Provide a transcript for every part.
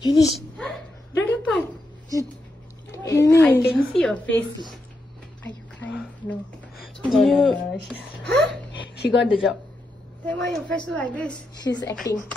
Eunice. Dah dapat. Eunice. I can see your face. Are you crying? No. Do you... Oh, no, She's... She got the job. Then why your face look like this? She's acting.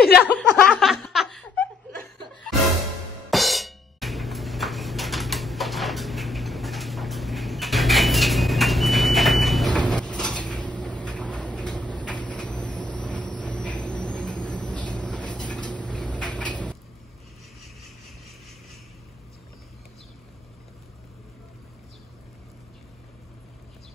Tidak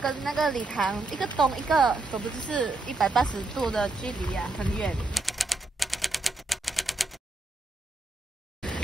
跟那个礼堂一个东一个，总不就是一百八十度的距离啊，很远。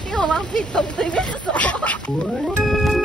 因为我忘记东对面是什么。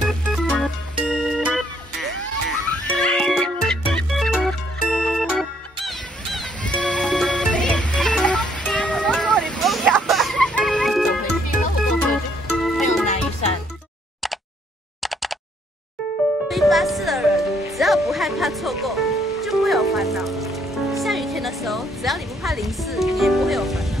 的时候，只要你不怕淋湿，你也不会有烦恼。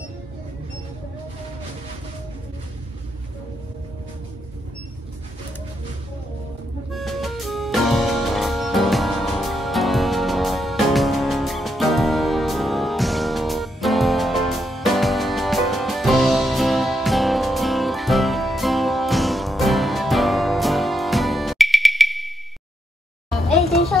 是台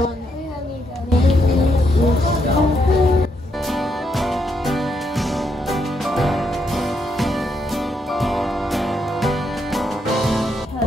湾的。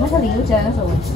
那个林宥嘉那首我吃，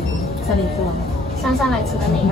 三林是吗？姗姗来迟的你，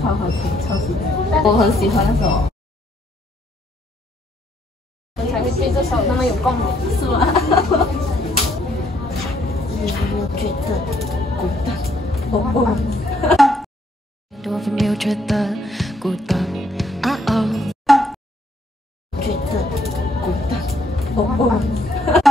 超好听，超喜欢。我很喜欢那首。才会对这首那么有共鸣，是吗？我觉得孤单，哦哦。多没有觉得孤单，啊哦，觉得孤单，哦哦。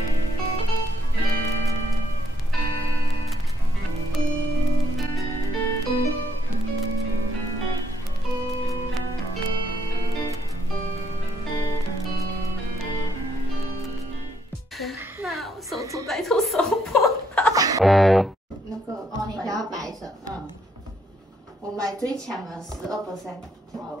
我买最强的十二 percent。哦，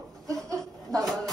来来来，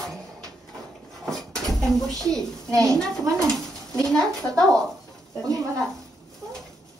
嗯，不是，你呢？什么呢？你呢？找到我？我什么呢？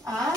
啊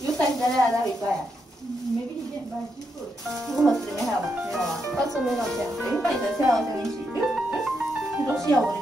？You send that 来到礼拜啊？Maybe he didn't buy seafood。这个盒子里面还有吗？没有吗？但是没有这样。哎，那你的笑要这里洗。嗯嗯，你都笑我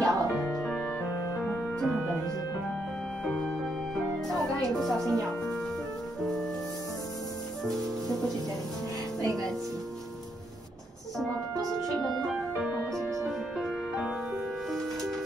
咬，正好本来是，那我刚刚也不小心咬，对不起，家里没关系。是什么？不是曲门吗？哦，不是不是。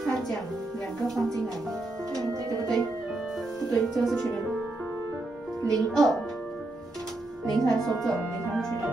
他讲两个放进来，嗯，对对不对？不对，这个是曲门。零二，零三收这，零三曲门。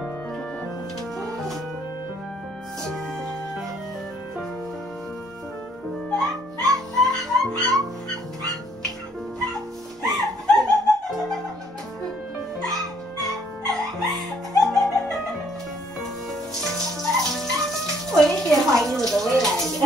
我的未来了。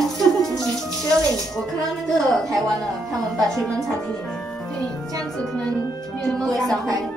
只有你，我看到那个台湾的，他们把水门插进里面，对，这样子可能没有那么干不会伤害。嗯，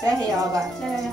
现在可以了吧？来来来，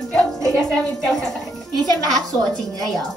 你不要等一下下面掉下来。你先把它锁紧而已 哦。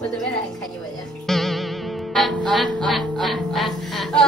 我这边来看一位的。啊啊啊啊啊啊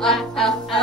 啊啊啊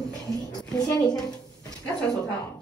！OK，你先，你先。要穿手套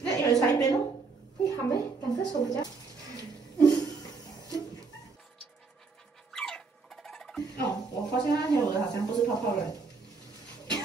那一人穿一边喽。你好没？两个手比较。哦，我发现那条鹅好像不是泡泡人。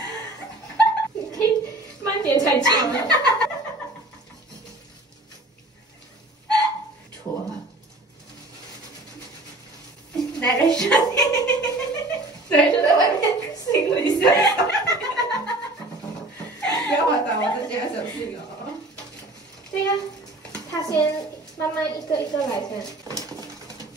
你可以慢点才讲。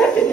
second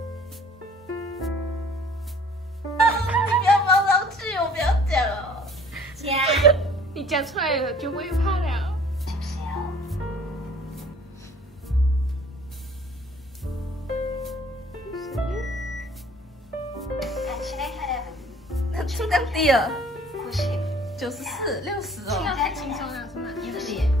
出到第二，不行，九十四，六十哦，太轻松了，是吗？一个。